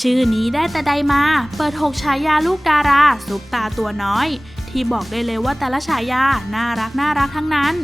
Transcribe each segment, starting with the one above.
ชื่อนี้ได้แต่ใดมา เปิดหกฉายาลูกดาราซุปตาตัวน้อย ที่บอกได้เลยว่าแต่ละฉายาน่ารักน่ารักทั้งนั้น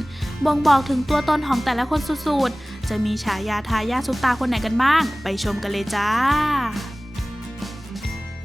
บ่งบอกถึงตัวตนของแต่ละคนสุดๆ จะมีฉายาทายาซุปตาคนไหนกันบ้าง ไปชมกันเลยจ้า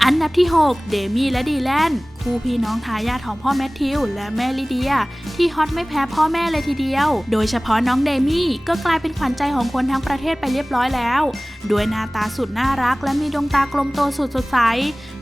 อันดับที่ 6 เดมี่และดีแลน คู่พี่น้องทายาทของพ่อแมทธิวและแม่ลิเดีย ที่ฮอตไม่แพ้พ่อแม่เลยทีเดียว โดยเฉพาะน้องเดมี่ก็กลายเป็นขวัญใจของคนทั้งประเทศไปเรียบร้อยแล้วด้วยหน้าตาสุดน่ารัก และมีดวงตากลมโตสุดสดใส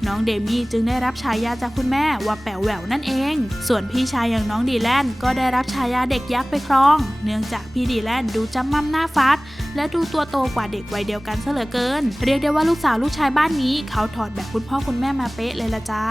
น้องเดมี่จึงได้รับฉายาจากคุณแม่ว่าแป๋วแหววนั่นเอง ส่วนพี่ชายอย่างน้องดีแลนก็ได้รับฉายาเด็กยักษ์ไปครอง เนื่องจากพี่ดีแลนดูจำมั่มหน้าฟัด และดูตัวโตกว่าเด็กวัยเดียวกันซะเหลือเกิน เรียกได้ว่าลูกสาวลูกชายบ้านนี้ เขาถอดแบบคุณพ่อคุณแม่มาเป๊ะเลยละจ้า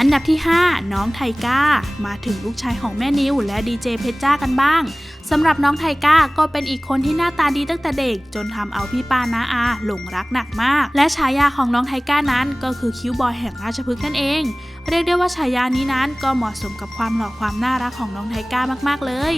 อันดับที่ 5 น้องไทก้า มาถึงลูกชายของแม่นิวและดีเจเพชรจ้ากันบ้างสำหรับน้องไทก้าก็เป็นอีกคนที่หน้าตาดีตั้งแต่เด็ก จนทำเอาพี่ปานาอาหลงรักหนักมาก และฉายาของน้องไทก้านั้นก็คือคิวบอยแห่งราชพฤกษ์นั่นเอง เรียกได้ว่าฉายานี้นั้นก็เหมาะสมกับความหล่อความน่ารักของน้องไทก้ามากๆเลย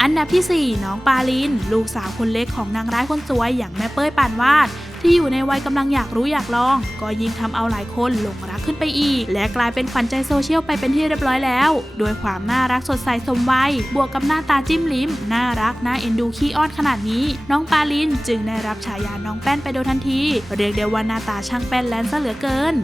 อันดับที่ 4 น้องปาลิน ลูกสาวคนเล็กของนางร้ายคนสวยอย่างแม่เป้ยปานวาด ที่อยู่ในวัยกำลังอยากรู้อยากลอง ก็ยิ่งทำเอาหลายคนหลงรักขึ้นไปอีก และกลายเป็นขวัญใจโซเชียลไปเป็นที่เรียบร้อยแล้ว โดยความน่ารักสดใสสมวัย บวกกับหน้าตาจิ้มลิ้ม น่ารักน่าเอ็นดูขี้อ้อนขนาดนี้ น้องปาลินจึงได้รับฉายาน้องแป้นไปโดยทันที เรียกได้ว่าหน้าตาช่างแป้นแลนซะเหลือเกิน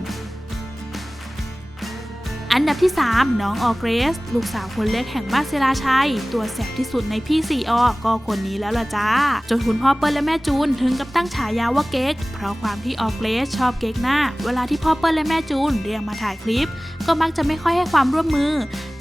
อันดับที่ 3 น้องออเกรส ลูกสาวคนเล็กแห่งบ้านเซราชัย ตัวแสบที่สุดในพี่สี่อก็คนนี้แล้วล่ะจ้า จนคุณพ่อเปิ้ลและแม่จูนถึงกับตั้งฉายาว่าเก๊ก เพราะความที่ออเกรสชอบเก๊กหน้า เวลาที่พ่อเปิ้ลและแม่จูนเรียกมาถ่ายคลิป ก็มักจะไม่ค่อยให้ความร่วมมือ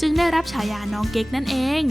จึงได้รับฉายาน้องเก๊กนั่นเอง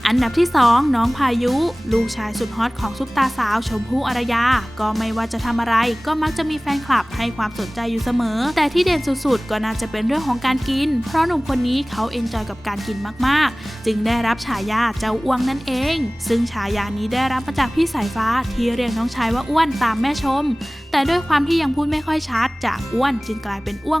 อันดับที่ 2 น้องพายุ ลูกชายสุดฮอตของซุปตาสาวชมพู่อารยา ก็ไม่ว่าจะทำอะไร ก็มักจะมีแฟนคลับให้ความสนใจอยู่เสมอ แต่ที่เด่นสุดๆ ก็น่าจะเป็นเรื่องของการกิน เพราะหนุ่มคนนี้เขาเอนจอยกับการกินมากๆ จึงได้รับฉายาเจ้าอ้วงนั่นเอง ซึ่งฉายานี้ได้รับมาจากพี่สายฟ้าที่เรียกน้องชายว่าอ้วนตามแม่ชม แต่ด้วยความที่ยังพูดไม่ค่อยชัดจากอ้วนจึงกลายเป็นอ้วง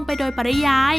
ไปโดยปริยาย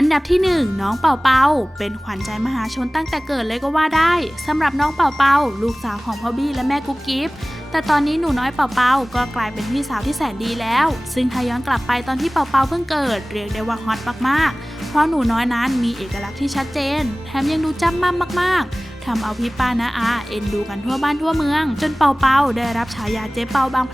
อันดับที่ 1 น้องเป่าเปาเป็นขวัญใจมหาชนตั้งแต่เกิดเลยก็ว่าได้สำหรับน้องเป่าเปาลูกสาวของพ่อบี้และแม่กุ๊บกิ๊บแต่ตอนนี้หนูน้อยเป่าเปาก็กลายเป็นพี่สาวที่แสนดีแล้ว ซึ่งถ้าย้อนกลับไปตอนที่เป่าเปาเพิ่งเกิด เรียกได้ว่าฮอตมากๆ เพราะหนูน้อยนั้นมีเอกลักษณ์ที่ชัดเจน แถมยังดูจ้ำมั่มมากๆทำเอาพี่ป้านะอาเอ็นดูกันทั่วบ้านทั่วเมือง จนเป่าเปาได้รับฉายาเจ๊เปาบางพ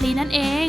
ลีนั่นเอง